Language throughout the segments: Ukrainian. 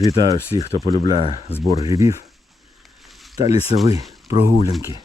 Вітаю всіх, хто полюбляє збор грибів та лісові прогулянки.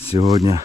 Сьогодні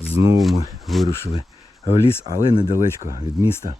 знову ми вирушили в ліс, але недалечко від міста.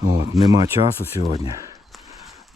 От, нема часу сьогодні.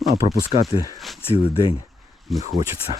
Ну, а пропускати цілий день не хочеться.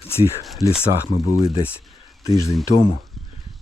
В цих лісах ми були десь тиждень тому.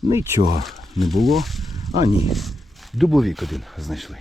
Нічого не було. А ні, дубовік один знайшли.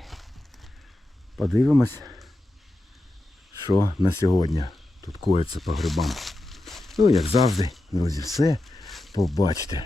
Подивимось, що на сьогодні тут коїться по грибам. Ну, як завжди, друзі, все побачите.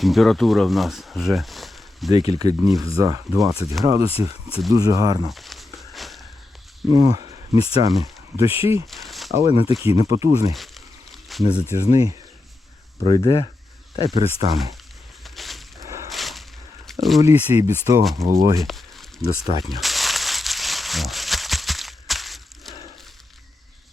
Температура в нас вже декілька днів за 20 градусів. Це дуже гарно. Ну, місцями дощі, але не такий, не потужний, не затяжний. Пройде та й перестане. В лісі і без того вологи достатньо.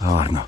Гарно.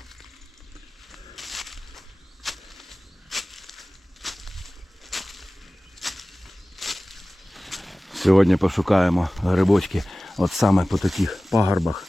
Сьогодні пошукаємо грибочки от саме по таких пагорбах.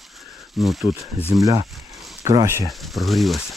Ну тут земля краще прогрілася.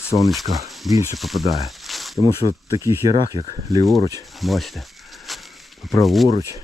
Сонечко більше попадає. Тому що таких ярах, як ліворуч, бачите, праворуч,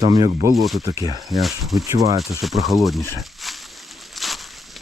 там як болото таке, я ж відчувається, що прохолодніше.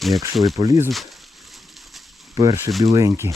Якщо і полізуть перші біленькі,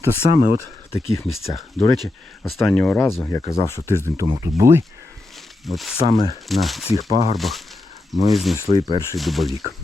то саме от в таких місцях. До речі, останнього разу я казав, що тиждень тому тут були. От саме на цих пагорбах ми знайшли перший дубовік.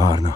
Гарно.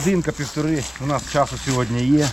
Годинка півтори у нас часу сьогодні є.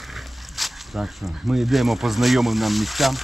Так що ми йдемо по знайомим нам місцям.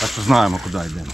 Так що знаємо, куди йдемо.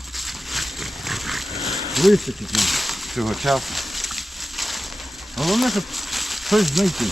Вистачить нам цього часу. Головне, щоб щось знайти.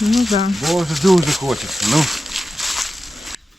Ну да. Бо вже дуже хочеться. Ну.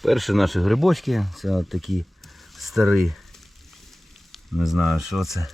Перші наші грибочки, це от такі старі. Не знаю, що це.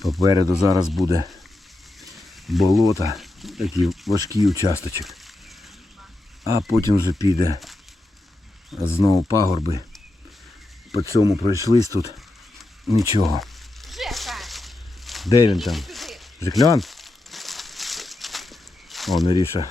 Попереду зараз буде болото, такий важкий участочок. А потім вже піде знову пагорби. По цьому пройшлись тут. Нічого. Де він там? Жикльон? О, Міріша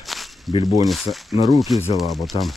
більбоніса на руки взяла, бо там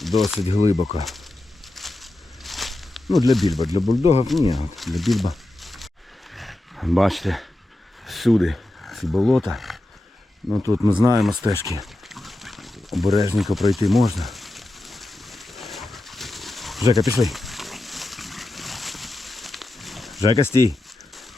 досить глибоко. Ну для більба, для бульдога, ні, для більба. Бачите, всюди ці болота. Ну тут ми знаємо стежки. Обережненько пройти можна. Жека, пішли. Жека, стій.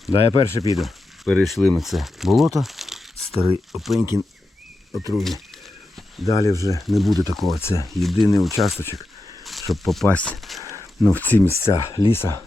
Дай я перший піду. Перейшли ми це болото. Старий опенькін отруйний. Далі вже не буде такого. Це єдиний участочок, щоб попасти ну, в ці місця ліса.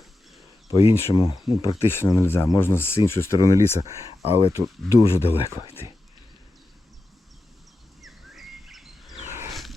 По-іншому ну, практично не можна. Можна з іншої сторони ліса, але тут дуже далеко йти.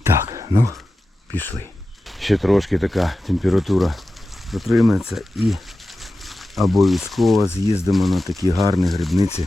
Так, ну, пішли. Ще трошки така температура дотримається і обов'язково з'їздимо на такі гарні грибниці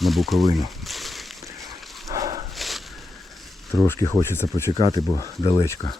на Буковину. Трошки хочеться почекати, бо далечко.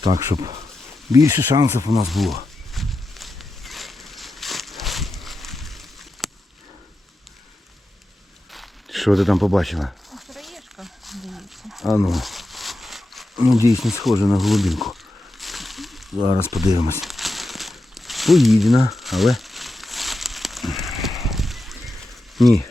Так, щоб більше шансів у нас було. Що ти там побачила? Краєшка, дивіться. А ну. Ну дійсно схоже на голубінку. Зараз подивимось. Поїдена, але. Ні.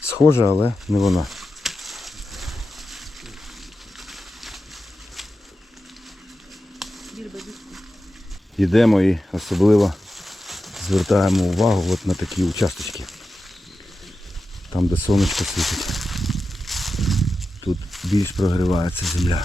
Схожа, але не вона. Йдемо і особливо звертаємо увагу от на такі участочки. Там, де сонечко світить. Тут більш прогрівається земля.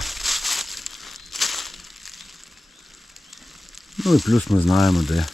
Ну і плюс ми знаємо, де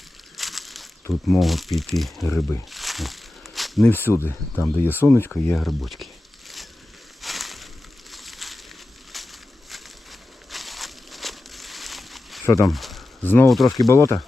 тут можуть піти гриби. Не всюди, там де є сонечко, є грибочки. Що там? Знову трошки болота?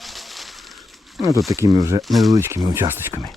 Ну тут такими вже невеличкими участочками.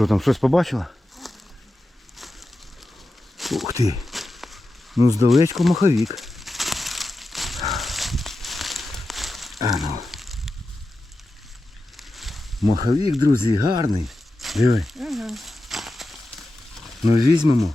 Що там, щось побачила? Ух ти. Ну здалечко маховік. А ну. Маховік, друзі, гарний. Диви. Угу. Ну візьмемо.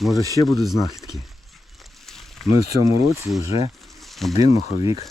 Може ще будуть знахідки. Ми в цьому році вже один маховік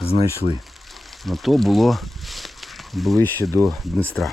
знайшли. А то було ближче до Дністра.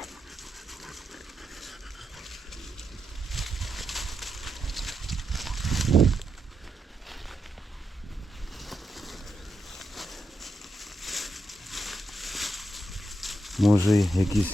І якісь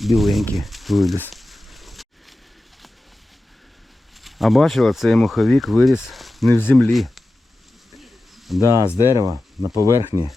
біленькі виліз. А бачила, цей моховік виріс не в землі. Да, з дерева на поверхні.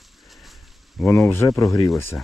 Воно вже прогрілося.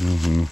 Угу.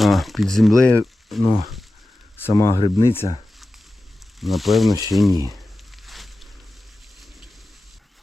А під землею, ну, сама грибниця, напевно, ще ні.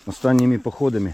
Останніми походами.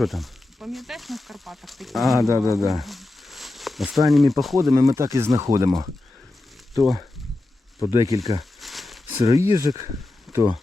Що там? пам'ятаєш на Карпатах такі? А, да, да, да. Останніми походами ми так і знаходимо. То по декілька сироїжок, то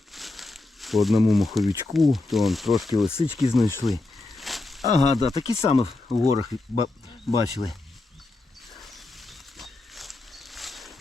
по одному муховичку, то он трошки лисички знайшли. Ага, да, такі самі в горах ба- бачили.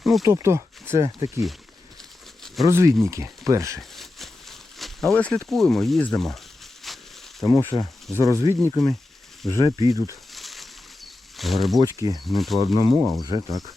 Ну, тобто, це такі розвідники перші. Але слідкуємо, їздимо. Тому що за розвідниками вже підуть грибочки не по одному, а вже так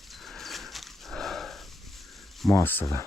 масово.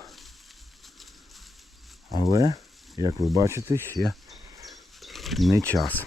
Але, як ви бачите, ще не час.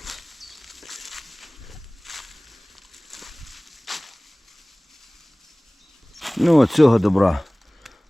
Ну, от цього добра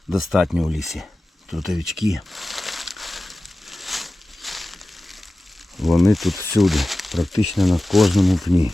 достатньо у лісі. Трутовички. Вони тут всюди, практично на кожному пні.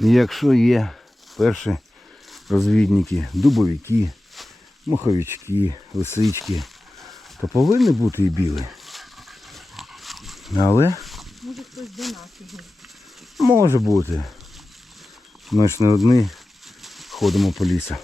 І Якщо є перші розвідники, дубовики, моховички, лисички, то повинні бути і білі. Але Може хтось до нас його. може бути. Ми ж не одні ходимо по лісу.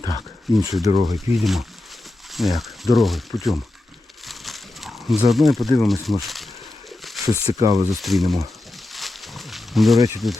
Так, іншою дорогою підемо. Ну як, дорогою, путем. Заодно і подивимось, може щось цікаве зустрінемо. До речі, тут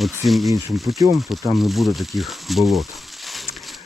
от цим іншим путем, то там не буде таких болот.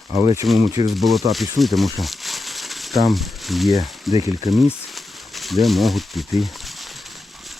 Але чому ми через болота пішли, тому що там є декілька місць, де можуть піти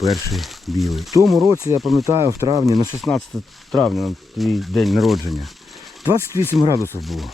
перші білі. В тому році, я пам'ятаю, в травні, на 16 травня, на твій день народження, 28 градусів було.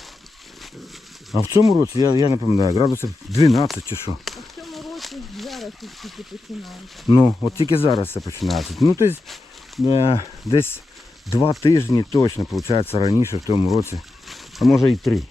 А в цьому році, я, я не пам'ятаю, градусів 12 чи що. А в цьому році зараз тільки починають. Ну, от тільки зараз це починається. Ну, тобто, е, десь два тижні точно, виходить, раніше в тому році. А може і три.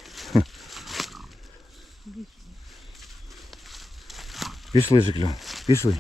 Пішли, Жиклю, пішли.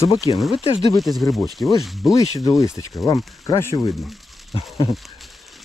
Собаки, ну ви теж дивитесь грибочки, ви ж ближче до листочка, вам краще видно.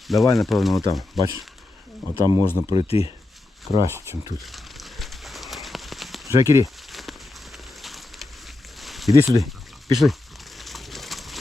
Давай, напевно, отам, бачиш, отам можна пройти краще, ніж тут. Жакері. Іди сюди. Пішли.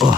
О.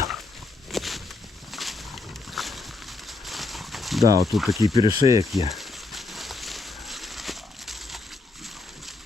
Да, отут такий перешеєк є.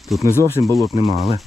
Тут не зовсім болот нема, але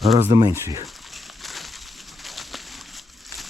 гораздо менше їх.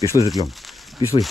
Пішли, Жекльон. Пішли.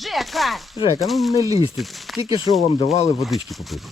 Жека! Жека, ну не лізьте. Тільки що вам давали водички попити.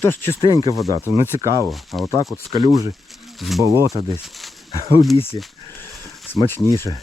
То ж чистенька вода, то не цікаво. А отак от з калюжі, з болота десь, у лісі. Смачніше.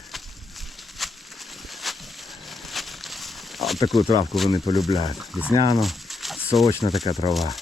А от таку травку вони полюбляють. Весняну, сочна така трава.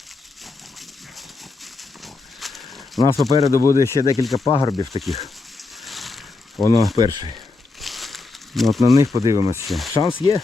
У нас попереду буде ще декілька пагорбів таких. Воно перший. Ну, от на них подивимося. Шанс є.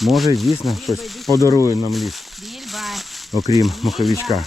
Може дійсно щось подарує нам ліс, окрім маховичка.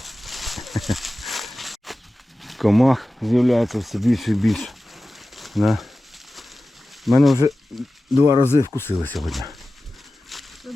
Комах з'являється все більше і більше. Да. Мене вже два рази вкусили сьогодні. То.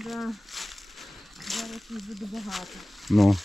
Зараз їх буде багато. Ну.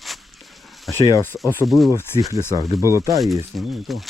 А ще я особливо в цих лісах, де болота є. Ну, і то.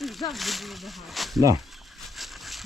Їх завжди було багато. Да.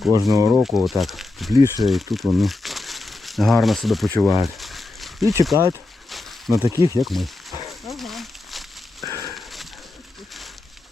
Кожного року отак тепліше і тут вони гарно себе почувають. І чекають на таких, як ми. Ага.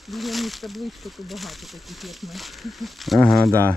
Біля міста близько, то багато таких, як ми. Ага, да.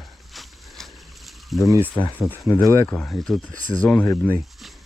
До міста тут недалеко і тут сезон грибний.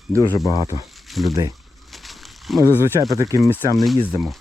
Дуже багато людей. Ми зазвичай по таким місцям не їздимо.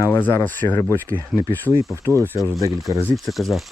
Але зараз ще грибочки не пішли, повторюся, я вже декілька разів це казав.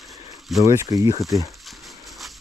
Далечко їхати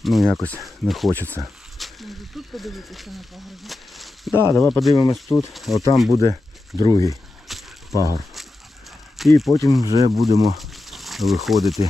ну якось не хочеться. Може тут подивитися на пагорбі? Да, давай подивимось тут. Отам буде другий пагорб. І потім вже будемо виходити,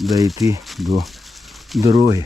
дійти до дороги.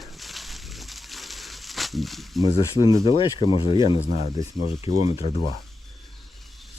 Ми зайшли недалечко, може, я не знаю, десь може кілометра два.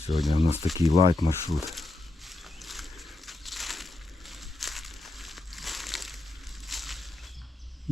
Сьогодні у нас такий лайт маршрут.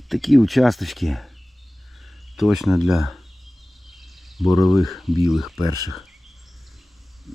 Такі участочки точно для борових білих перших.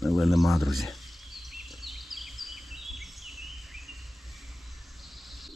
Але нема, друзі.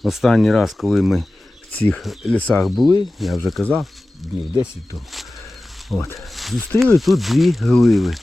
Останній раз, коли ми в цих лісах були, я вже казав, днів 10 тому. От. Зустріли тут дві гливи.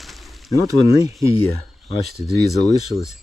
І от вони і є. Бачите, дві залишились.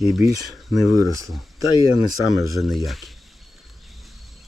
І більш не виросло. Та і вони саме вже ніякі.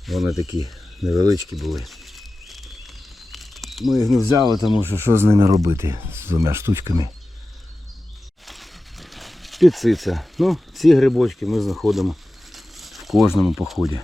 Вони такі невеличкі були. Ми їх не взяли, тому що що з ними робити з двома штучками. Підсиця. Ну, ці грибочки ми знаходимо в кожному поході.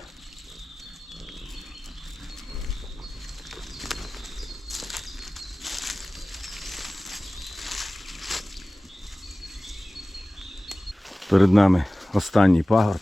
Перед нами останній пагорб.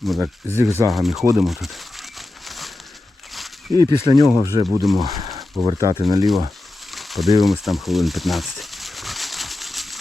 Ми так зігзагами ходимо тут. І після нього вже будемо повертати наліво. Подивимось там хвилин 15.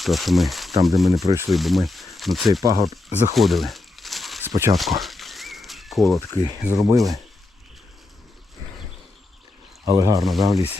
То, що ми там, де ми не пройшли, бо ми на цей пагорб заходили спочатку. Коло такий зробили. Але гарно, да, в лісі?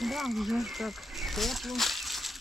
Да, вже так тепло.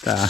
Так.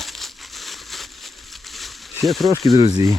Ще трошки, друзі,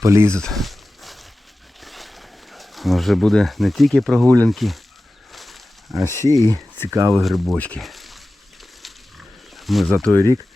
полізуть. Вже буде не тільки прогулянки, а ще й цікаві грибочки. Ми за той рік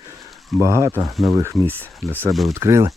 багато нових місць для себе відкрили.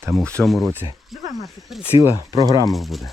Тому в цьому році ціла програма буде.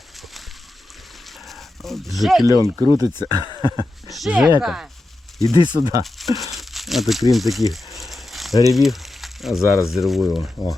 От Жекльон крутиться. Жека. Жека! Іди сюди. А то крім таких грибів, а зараз зірву його. О.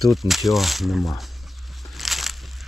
Тут нічого нема.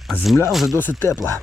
А земля вже досить тепла.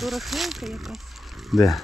То рослинка якась. Де?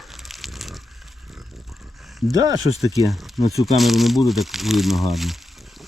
Да, щось таке. На цю камеру не буде так видно гарно.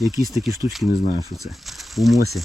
Якісь такі штучки не знаю, що це. У мосі.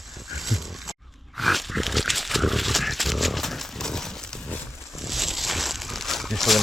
Пішли,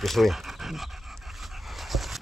Пішли.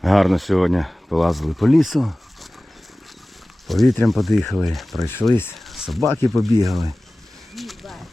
Гарно сьогодні полазили по лісу, повітрям подихали, пройшлись, собаки побігали.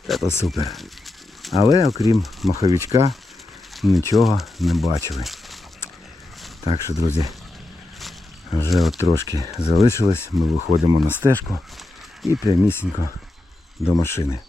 Це то супер. Але окрім маховичка нічого не бачили. Так що, друзі, вже от трошки залишилось, ми виходимо на стежку і прямісінько до машини.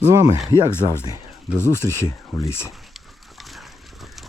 З вами, як завжди, до зустрічі у лісі.